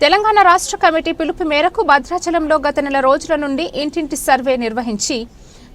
తెలంగాణ రాష్ట్ర కమిటీ పిలుపు మేరకు భద్రాచలంలో గత నెల రోజుల నుండి ఇంటింటి సర్వే నిర్వహించి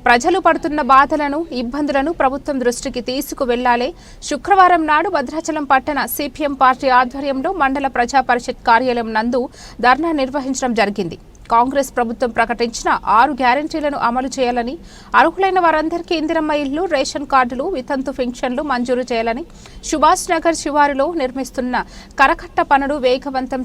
ప్రజలు పడుతున్న బాధలను ఇబ్బందులను ప్రభుత్వం దృష్టికి తీసుకువెళ్ళాలి. శుక్రవారం నాడు భద్రాచలం పట్టణ సిపిఎం పార్టీ ఆధ్వర్యంలో మండల ప్రజా పరిషత్ కార్యాలయం నందు ధర్నా నిర్వహించడం జరిగింది. కాంగ్రెస్ ప్రభుత్వం ప్రకటించిన ఆరు గ్యారంటీలను అమలు చేయాలని అర్హులైన వారందరికీ ఇందిరమ్మ ఇళ్ళు రేషన్ కార్డులు వితంతు పెన్షన్లు మంజూరు చేయాలని సుభాష్ నగర్ శివారులో నిర్మిస్తున్న కరకట్ట పనులు వేగవంతం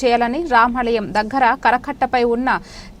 చేయాలని రామాలయం దగ్గర కరకట్టపై ఉన్న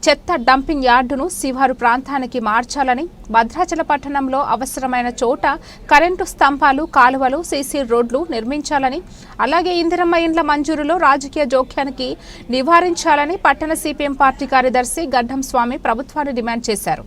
చెత్త డంపింగ్ యార్డును శివారు ప్రాంతానికి మార్చాలని భద్రాచల పట్టణంలో అవసరమైన చోట కరెంటు స్తంభాలు కాలువలు సీసీ రోడ్లు నిర్మించాలని అలాగే ఇందిరమ్మ ఇండ్ల మంజూరులో రాజకీయ జోక్యానికి నివారించాలని పట్టణ సిపిఎం పార్టీ కార్యదర్శి గడ్డం స్వామి ప్రభుత్వాన్ని డిమాండ్ చేశారు.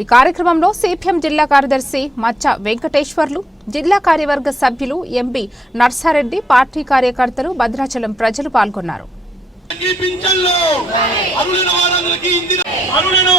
ఈ కార్యక్రమంలో సిపిఎం జిల్లా కార్యదర్శి మచ్చ వెంకటేశ్వర్లు జిల్లా కార్యవర్గ సభ్యులు ఎంపీ నర్సారెడ్డి పార్టీ కార్యకర్తలు భద్రాచలం ప్రజలు పాల్గొన్నారు. అరులైన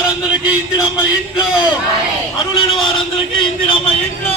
వారందరికీ ఇందిరమ్మ ఇంట్లో అరులైన వారందరికీ ఇందిరమ్మ ఇంట్లో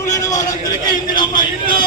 అర్హులైన వారందరికీ ఇందిరమ్మ ఇల్లు.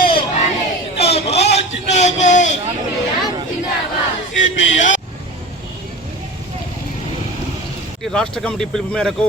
రాష్ట్ర కమిటీ పిలుపు మేరకు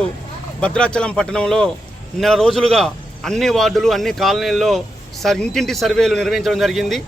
భద్రాచలం పట్టణంలో నెల రోజులుగా అన్ని వార్డులు అన్ని కాలనీల్లో సర్ ఇంటింటి సర్వేలు నిర్వహించడం జరిగింది.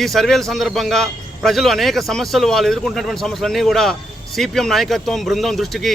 ఈ సర్వేల సందర్భంగా ప్రజలు అనేక సమస్యలు వాళ్ళు ఎదుర్కొంటున్నటువంటి సమస్యలన్నీ కూడా సిపిఎం నాయకత్వం బృందం దృష్టికి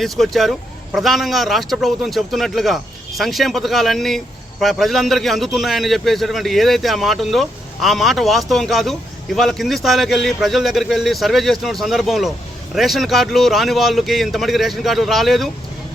తీసుకొచ్చారు. ప్రధానంగా రాష్ట్ర ప్రభుత్వం చెబుతున్నట్లుగా సంక్షేమ పథకాలన్నీ ప్రజలందరికీ అందుతున్నాయని చెప్పేసేటువంటి ఏదైతే ఆ మాట ఉందో ఆ మాట వాస్తవం కాదు. ఇవాళ కింది స్థాయిలోకి వెళ్ళి ప్రజల దగ్గరికి వెళ్ళి సర్వే చేస్తున్న సందర్భంలో రేషన్ కార్డులు రాని వాళ్ళకి ఇంతమటికి రేషన్ కార్డులు రాలేదు.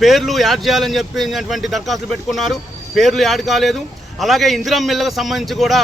పేర్లు యాడ్ చేయాలని చెప్పినటువంటి దరఖాస్తులు పెట్టుకున్నారు. పేర్లు యాడ్ కాలేదు. అలాగే ఇందిరం మిల్లకు సంబంధించి కూడా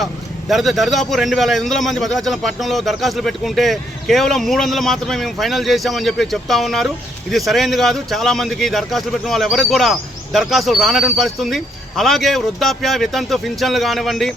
దరిద దరిదాపు రెండు వేల ఐదు వందల మంది భద్రాచలం పట్టణంలో దరఖాస్తులు పెట్టుకుంటే కేవలం మూడు వందలు మాత్రమే మేము ఫైనల్ చేశామని చెప్పి చెప్తా ఉన్నారు. ఇది సరైనది కాదు. చాలామందికి దరఖాస్తులు పెట్టిన వాళ్ళు ఎవరికి కూడా దరఖాస్తులు రానటువంటి పరిస్థితి ఉంది. అలాగే వృద్ధాప్య వితంతు పింఛన్లు కానివ్వండి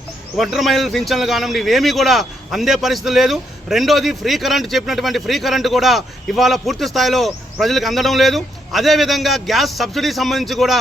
ఒంటరి మహిళల పింఛన్లు కానివ్వండి ఇవేమీ కూడా అందే పరిస్థితి లేదు. రెండోది ఫ్రీ కరెంట్ చెప్పినటువంటి ఫ్రీ కరెంట్ కూడా ఇవాళ పూర్తి స్థాయిలో ప్రజలకు అందడం లేదు. అదేవిధంగా గ్యాస్ సబ్సిడీ సంబంధించి కూడా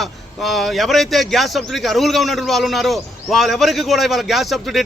ఎవరైతే గ్యాస్ సబ్సిడీకి అర్హులుగా ఉన్నటువంటి వాళ్ళు ఉన్నారో వాళ్ళెవరికి కూడా ఇవాళ గ్యాస్ సబ్సిడీ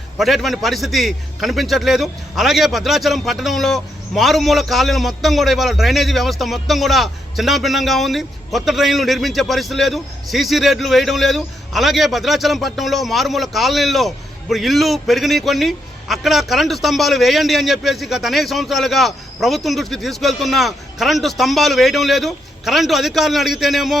పడేటువంటి పరిస్థితి కనిపించట్లేదు. అలాగే భద్రాచలం పట్టణంలో మారుమూల కాలనీలు మొత్తం కూడా ఇవాళ డ్రైనేజీ వ్యవస్థ మొత్తం కూడా చిన్నభిన్నంగా ఉంది. కొత్త ట్రైన్లు నిర్మించే పరిస్థితి లేదు. సీసీ రేట్లు వేయడం లేదు. అలాగే భద్రాచలం పట్టణంలో మారుమూల కాలనీల్లో ఇప్పుడు ఇల్లు పెరిగినాయి కొన్ని. అక్కడ కరెంటు స్తంభాలు వేయండి అని చెప్పేసి గత అనేక సంవత్సరాలుగా ప్రభుత్వం దృష్టికి తీసుకెళ్తున్న కరెంటు స్తంభాలు వేయడం లేదు. కరెంటు అధికారులను అడిగితేనేమో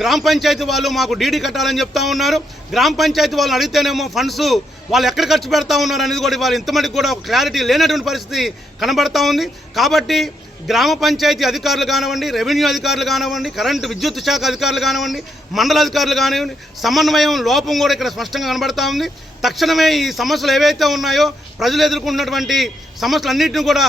గ్రామ పంచాయతీ వాళ్ళు మాకు డీడీ కట్టాలని చెప్తా ఉన్నారు. గ్రామ పంచాయతీ వాళ్ళని అడిగితేనేమో ఫండ్స్ వాళ్ళు ఎక్కడ ఖర్చు పెడతా ఉన్నారు అనేది కూడా వాళ్ళు ఇంతమందికి కూడా ఒక క్లారిటీ లేనటువంటి పరిస్థితి కనబడతా ఉంది. కాబట్టి గ్రామ పంచాయతీ అధికారులు కానివ్వండి రెవెన్యూ అధికారులు కానివ్వండి కరెంటు విద్యుత్ శాఖ అధికారులు కానివ్వండి మండల అధికారులు కానివ్వండి సమన్వయం లోపం కూడా ఇక్కడ స్పష్టంగా కనబడతా ఉంది. తక్షణమే ఈ సమస్యలు ఏవైతే ఉన్నాయో ప్రజలు ఎదుర్కొన్నటువంటి సమస్యలన్నింటినీ కూడా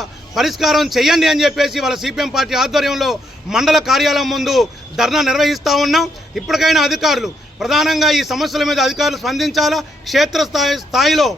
పరిష్కారం చేయండి అని చెప్పేసి వాళ్ళ సిపిఎం పార్టీ ఆధ్వర్యంలో మండల కార్యాలయం ముందు ధర్నా నిర్వహిస్తూ ఉన్నాం. ఇప్పటికైనా అధికారులు ప్రధానంగా ఈ సమస్యల మీద అధికారులు స్పందించాలా? క్షేత్రస్థాయి స్థాయిలో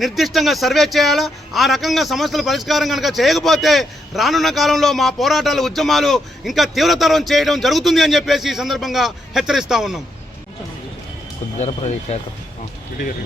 నిర్దిష్టంగా సర్వే చేయాలా? ఆ రకంగా సమస్యల పరిష్కారం కనుక చేయకపోతే రానున్న కాలంలో మా పోరాటాలు ఉద్యమాలు ఇంకా తీవ్రతరం చేయడం జరుగుతుంది అని చెప్పేసి ఈ సందర్భంగా హెచ్చరిస్తా ఉన్నాం.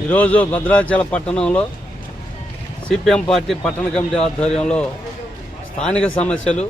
ఈరోజు భద్రాచల పట్టణంలో సిపిఎం పార్టీ పట్టణ కమిటీ ఆధ్వర్యంలో స్థానిక సమస్యలు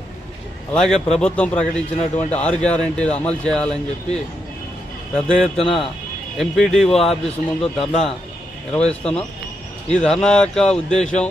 అలాగే ప్రభుత్వం ప్రకటించినటువంటి ఆరు గ్యారంటీలు అమలు చేయాలని చెప్పి పెద్ద ఎత్తున ఎంపీడీఓ ఆఫీసు ముందు ధర్నా నిర్వహిస్తున్నాం. ఈ ధర్నా యొక్క ఉద్దేశం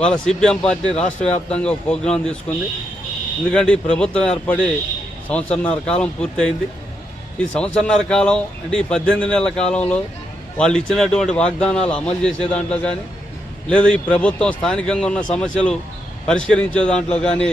వాళ్ళ సిపిఎం పార్టీ రాష్ట్ర వ్యాప్తంగా ఒక ప్రోగ్రాం తీసుకుంది. ఎందుకంటే ఈ ప్రభుత్వం ఏర్పడి సంవత్సరన్నర కాలం పూర్తయింది. ఈ సంవత్సరన్నర కాలం అంటే ఈ పద్దెనిమిది నెలల కాలంలో వాళ్ళు ఇచ్చినటువంటి వాగ్దానాలు అమలు చేసే దాంట్లో కానీ లేదా ఈ ప్రభుత్వం స్థానికంగా ఉన్న సమస్యలు పరిష్కరించే దాంట్లో కానీ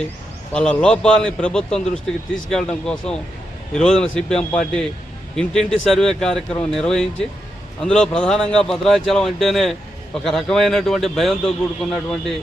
వాళ్ళ లోపాలని ప్రభుత్వం దృష్టికి తీసుకెళ్ళడం కోసం ఈ రోజున సిపిఎం పార్టీ ఇంటింటి సర్వే కార్యక్రమం నిర్వహించి అందులో ప్రధానంగా భద్రాచలం అంటేనే ఒక రకమైనటువంటి భయంతో కూడుకున్నటువంటి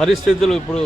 పరిస్థితులు ఇప్పుడు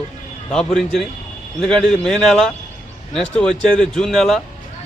దాపురించినాయి. ఎందుకంటే ఇది మే నెల నెక్స్ట్ వచ్చేది జూన్ నెల.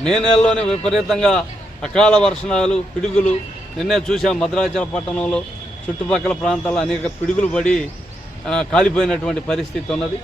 మే నెలలోనే విపరీతంగా అకాల వర్షాలు పిడుగులు. నిన్నే చూసాం భద్రాచల పట్టణంలో చుట్టుపక్కల ప్రాంతాల్లో అనేక పిడుగులు పడి కాలిపోయినటువంటి పరిస్థితి ఉన్నది.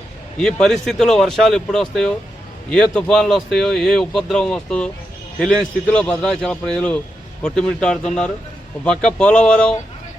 ఈ పరిస్థితిలో వర్షాలు ఎప్పుడు వస్తాయో ఏ తుఫాన్లు వస్తాయో ఏ ఉపద్రవం వస్తుందో తెలియని స్థితిలో భద్రాచల ప్రజలు కొట్టుమిట్టాడుతున్నారు. ఒక పక్క పోలవరం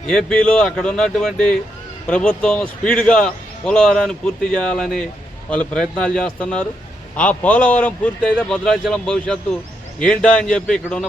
ఏపీలో అక్కడ ఉన్నటువంటి ప్రభుత్వం స్పీడ్గా పోలవరాన్ని పూర్తి చేయాలని వాళ్ళు ప్రయత్నాలు చేస్తున్నారు. ఆ పోలవరం పూర్తి అయితే భద్రాచలం భవిష్యత్తు ఏంటా అని చెప్పి ఇక్కడ ఉన్న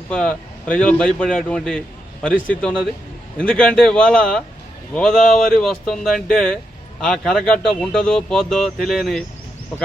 ప్రజలు భయపడేటువంటి పరిస్థితి ఉన్నది. ఎందుకంటే ఇవాళ గోదావరి వస్తుందంటే ఆ కరకట్ట ఉంటుందో పోద్దో తెలియని ఒక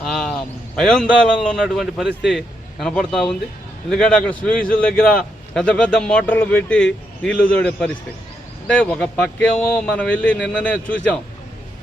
ఆ, ఉన్నటువంటి పరిస్థితి కనపడతా ఉంది. ఎందుకంటే అక్కడ స్లూయిసుల దగ్గర పెద్ద పెద్ద మోటార్లు పెట్టి నీళ్ళు తోడే పరిస్థితి. అంటే ఒక పక్కేమో మనం వెళ్ళి నిన్ననే చూసాం.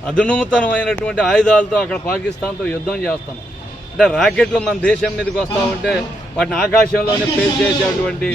అధునూతనమైనటువంటి ఆయుధాలతో అక్కడ పాకిస్తాన్తో యుద్ధం చేస్తున్నాం. అంటే రాకెట్లు మన దేశం మీదకి వస్తూ ఉంటే వాటిని ఆకాశంలోనే పేల్చేసేటువంటి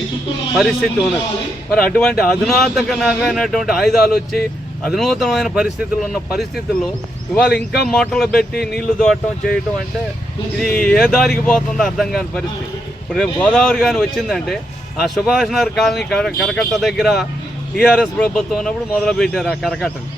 పరిస్థితి ఉన్నది. మరి అటువంటి అధునాతకమైనటువంటి ఆయుధాలు వచ్చి అధునూతనమైన పరిస్థితులు ఉన్న పరిస్థితుల్లో ఇవాళ ఇంకా మోటార్లు పెట్టి నీళ్ళు దోడటం చేయటం అంటే ఇది ఏ దారికి పోతుందో అర్థం కాని పరిస్థితి. ఇప్పుడు రేపు గోదావరి కానీ వచ్చిందంటే ఆ సుభాష్ నగర్ కాలనీ కరకట్ట దగ్గర టీఆర్ఎస్ ప్రభుత్వం ఉన్నప్పుడు మొదలుపెట్టారు ఆ కరకట్టను.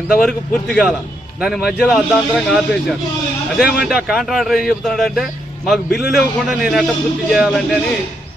ఇంతవరకు పూర్తి కాల. దాని మధ్యలో అర్ధాంతరంగా ఆపేశారు. అదేమంటే ఆ కాంట్రాక్టర్ ఏం చెప్తున్నాడంటే మాకు బిల్లులు ఇవ్వకుండా నేను ఎట్ట పూర్తి చేయాలంటే అని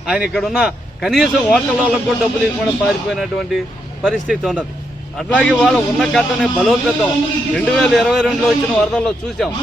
ఆయన ఇక్కడున్న కనీసం హోటల్ వాళ్ళకు కూడా డబ్బులు ఇవ్వకుండా పారిపోయినటువంటి పరిస్థితి ఉన్నది. అట్లాగే వాళ్ళ ఉన్న కట్టనే బలోపేతం. రెండు వేల ఇరవై రెండులో వచ్చిన వరదల్లో చూసాం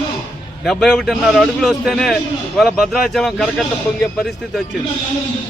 డెబ్బై ఒకటిన్నర అడుగులు వస్తేనే వాళ్ళ భద్రాచలం కరకట్ట పొంగే పరిస్థితి వచ్చింది.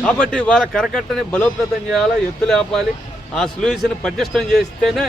కాబట్టి వాళ్ళ కరకట్టని బలోపేతం చేయాలి ఎత్తు లేపాలి ఆ స్లూయిస్ని పటిష్టం చేస్తేనే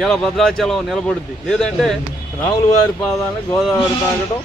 ఇలా భద్రాచలం నిలబడుద్ది. లేదంటే రాముల వారి పాదాలను గోదావరి తాగడం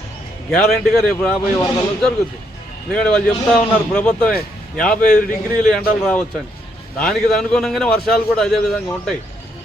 గ్యారంటీగా రేపు రాబోయే వరదల్లో జరుగుద్ది. ఎందుకంటే వాళ్ళు చెప్తా ఉన్నారు ప్రభుత్వమే యాభై ఐదు డిగ్రీలు ఎండలు రావచ్చు అని దానికి అనుగుణంగానే వర్షాలు కూడా అదే విధంగా ఉంటాయి.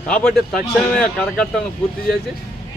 కాబట్టి తక్షణమే ఆ కరకట్టను పూర్తి చేసి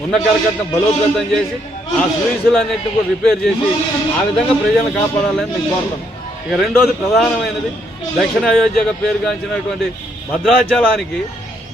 ఉన్న కరకట్టను బలోపేతం చేసి ఆ స్లూయిసులన్నింటినీ కూడా రిపేర్ చేసి ఆ విధంగా ప్రజలను కాపాడాలని నేను కోరుతాను ఇక రెండోది ప్రధానమైనది దక్షిణ అయోధ్యగా పేరుగాంచినటువంటి భద్రాచలానికి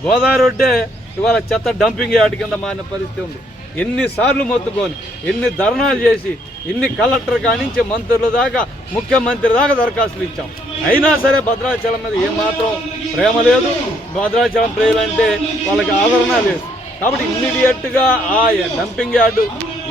గోదావరి ఒడ్డే ఇవాళ చెత్త డంపింగ్ యార్డ్ కింద మారిన పరిస్థితి ఉంది. ఎన్నిసార్లు మొత్తుకొని ఎన్ని ధర్నాలు చేసి ఎన్ని కలెక్టర్ కానించి మంత్రుల దాకా ముఖ్యమంత్రి దాకా దరఖాస్తులు ఇచ్చాం. అయినా సరే భద్రాచలం మీద ఏమాత్రం ప్రేమ లేదు. భద్రాచలం ప్రజలంటే వాళ్ళకి ఆదరణ లేదు. కాబట్టి ఇమ్మీడియట్గా ఆ డంపింగ్ యార్డు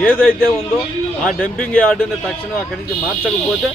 ఏదైతే ఉందో ఆ డంపింగ్ యార్డుని తక్షణం అక్కడి నుంచి మార్చకపోతే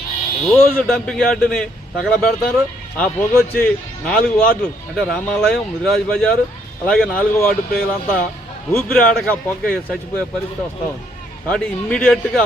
రోజు డంపింగ్ యార్డుని తగలబెడతారు. ఆ పొగ వచ్చి నాలుగు వార్డులు అంటే రామాలయం ముదిరాజ్ బజారు అలాగే నాలుగు వార్డు ప్రజలంతా ఊపిరి ఆడక పొగ చచ్చిపోయే పరిస్థితి వస్తూ ఉంది. కాబట్టి ఇమ్మీడియట్గా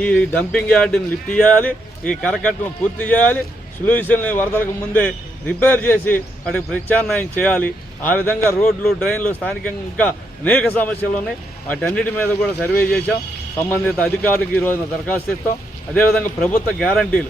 ఈ డంపింగ్ యార్డ్ని లిఫ్ట్ చేయాలి ఈ కరకట్టను పూర్తి చేయాలి సొల్యూషన్ని వరదలకు ముందే రిపేర్ చేసి వాటికి ప్రత్యామ్నాయం చేయాలి. ఆ విధంగా రోడ్లు డ్రైన్లు స్థానికంగా ఇంకా అనేక సమస్యలు ఉన్నాయి. వాటన్నిటి మీద కూడా సర్వే చేశాం. సంబంధిత అధికారులకు ఈ రోజున దరఖాస్తు ఇస్తాం. అదేవిధంగా ప్రభుత్వ గ్యారంటీలు.